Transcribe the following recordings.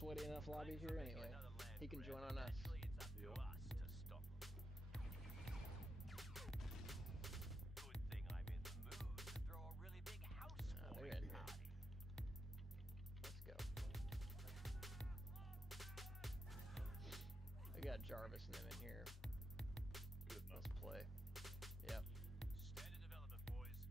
sweaty enough lobby here anyway. He can join on us.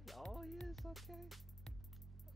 He? Oh, he is. Okay.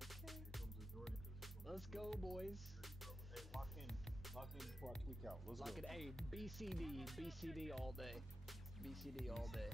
Okay. Here comes the Jordan. 'cause here comes Let's go, boys. Hey, lock in. Lock in before I tweak out. Let's Lock go. it. Hey, BCD. BCD all day. BCD all day.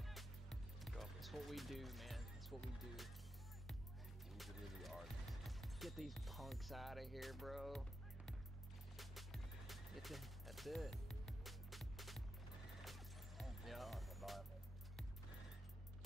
That's what we do, man. That's what we do. We really are. Get these punks out of here, bro. Get the, that's it.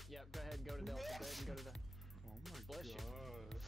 Yep, go ahead and go to Delta. Go ahead and go to the. Oh my Bless you. god.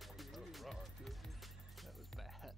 That was rough. That was bad.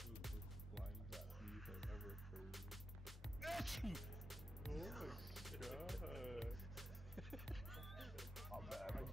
This is the flying sneeze I've ever heard. oh my god. I'm bad, bro.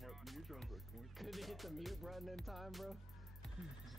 My eardrums are going Couldn't hit the mute button in time, bro.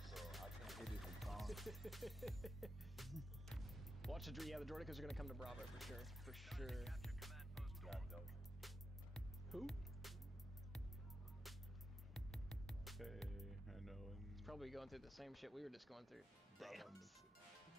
So I can't hit it in time. Watch the yeah, the Droidekas are gonna come to Bravo for sure, for sure. Capture command post God. Who? Okay, I know. And Probably going through the same shit we were just going through. Damn.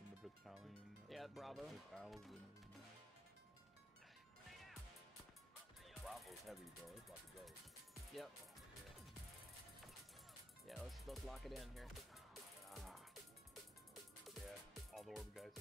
in the battalion. Yeah, Bravo. With Alvin. Bravo's heavy, bro. It's about to go. Yep. Yeah, let's let's lock it in here. Ah. Yeah, all the orb guys.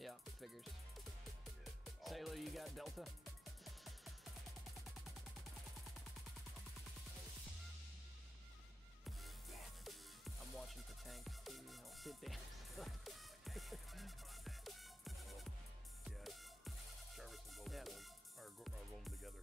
Yeah, figures. All- Sailor, you got Delta? Watching for tanks too. I'll sit down. Yeah. Jarvis and Gold Yeah. are, are rolling together.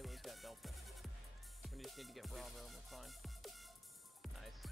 Sailor's got Delta. We just need to get Bravo and we're fine. Nice.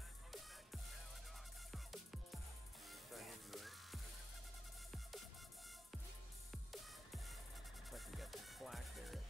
Looks like we got some flak there at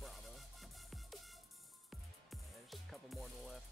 Bravo. There's a couple more to the left.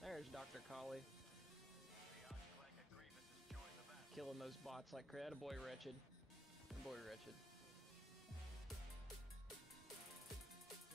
There's Dr. Collie. Killing those bots like crazy. boy wretched. Boy wretched.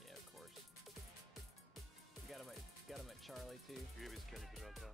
Yeah, of course. We got him at got him at Charlie too. You Grievous killing the Delta.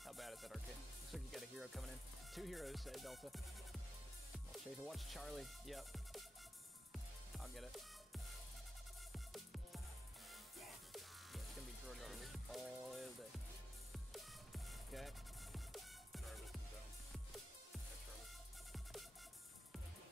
How bad is that arcade? Looks like you got a hero coming in. Two heroes, say Delta. I'll chase it. Watch Charlie. Yep. I'll get it. All day. Okay. Jarvis is down. Yeah, Charlie.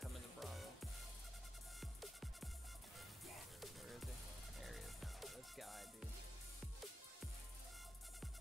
Come into Bravo. Where is he? There he is. Oh, this guy, dude.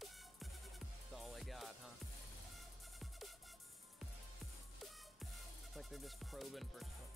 That's all they got, huh? It's like they're just probing for stuff.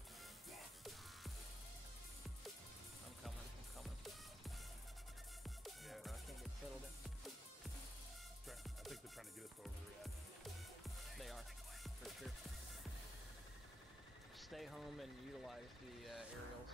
Stay home and utilize the uh, aerials.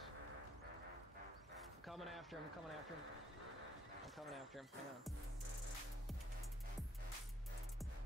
I'm coming after him, I'm coming after him. I'm coming after him, hang on.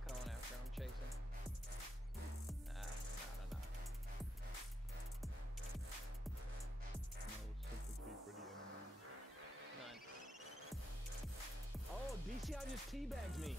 Coming after him, I'm chasing. Nah, nah, nah, nah. No sympathy for the enemy. None. Oh, DCI just teabagged me!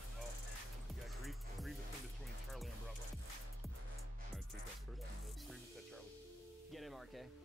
RK.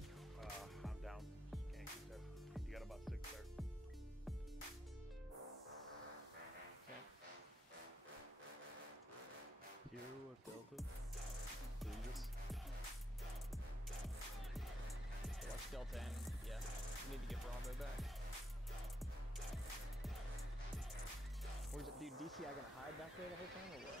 DCI gonna hide back there the whole time or what?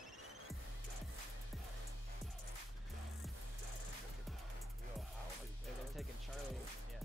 Yo, they're taking Charlie. Yeah,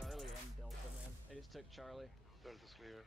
Charlie and Delta, man. They just took Charlie. Delta's clear.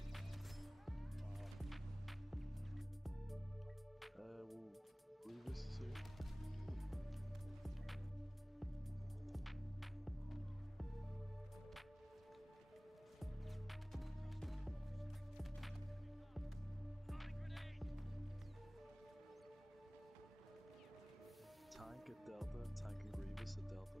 Delta, Tank and Grievous at Delta.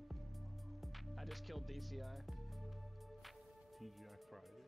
I just killed DCI. TGI Friday.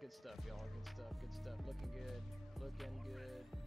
Good stuff, y'all. Good stuff. Good stuff. Looking good. Looking good.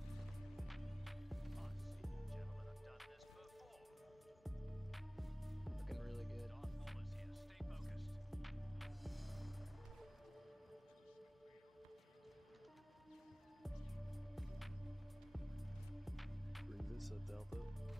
Grievous at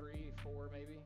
three, four maybe.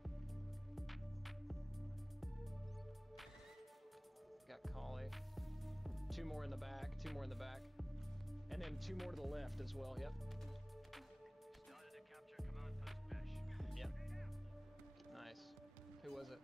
Got Collie. Two more in the back, two more in the back. And then two more to the left as well, yep. Started to capture command post. Yep. Nice. Who was it?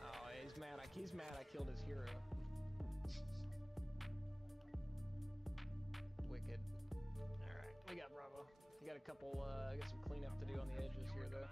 Oh, he's mad. I, he's mad I killed his hero. Couple, uh, got some cleanup to do on the edges here, though.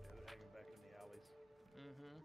They're hanging back in the alleys. Mm-hmm.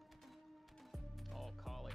Oh, Collie.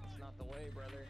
That's not the way, brother.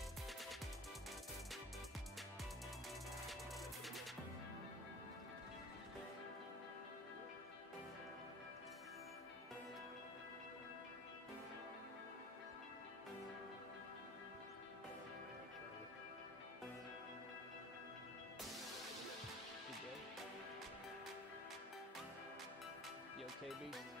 Okay, Beast?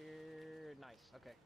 here. Nice. Okay.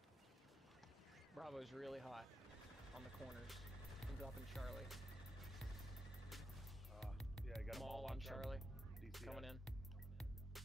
Bravo's really hot on the corners. I'm dropping Charlie. Uh, yeah, I got Maul on Charlie. DCI. Coming in.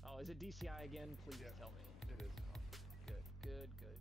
Oh, is it DCI again? Please yeah, tell me. It is. Good, good, good.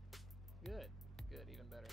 Good, good, even better.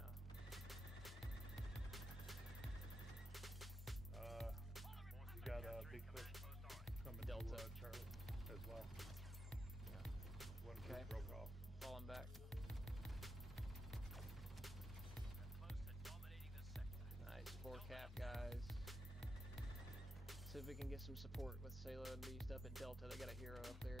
see if we can get some support with Sailor and Beast up at Delta. They got a hero up there.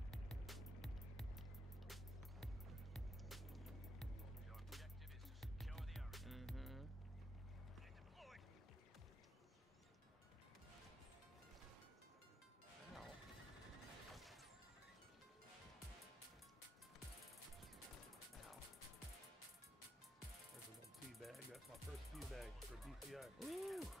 bag for DCI. Ooh.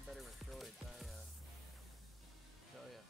way better with droids, I, uh, tell ya.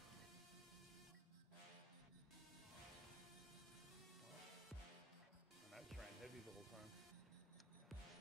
Well, I'm trying heavy the whole time.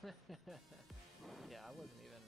yeah, I wasn't even,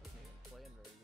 wasn't even playing very good.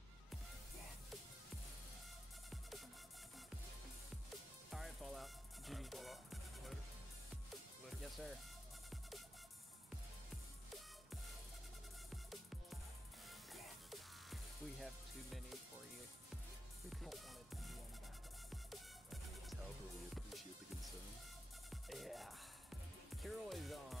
steroids on.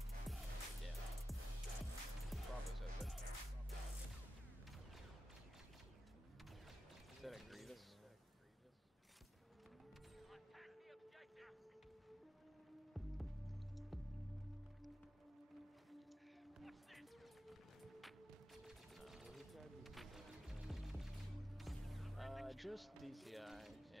just DCI, yeah.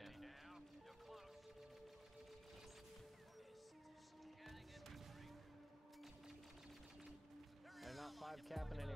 They're not five capping anymore.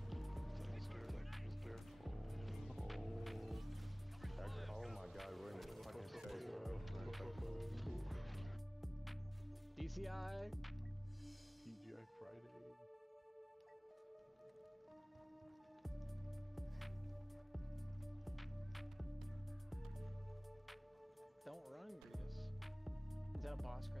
a boss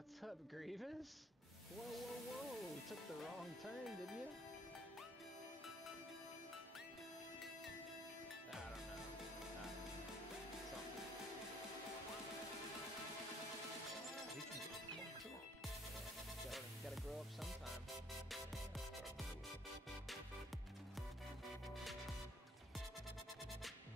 What's up, Grievous? Whoa, whoa, whoa! Took the wrong turn, didn't you?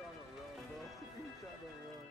trying to run, bro. He's trying to run.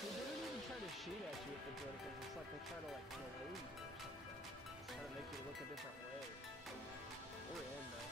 They don't even try to shoot at you with the verticals. It's like they try to like delay you or something. Try to make you look a different way. We're in though.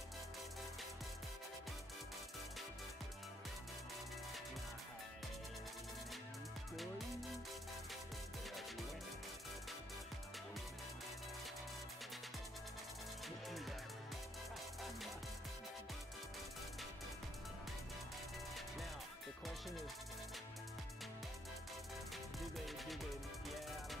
Yeah, I'm.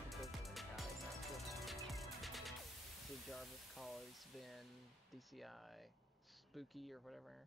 So Jarvis Collie's been DCI Spooky or whatever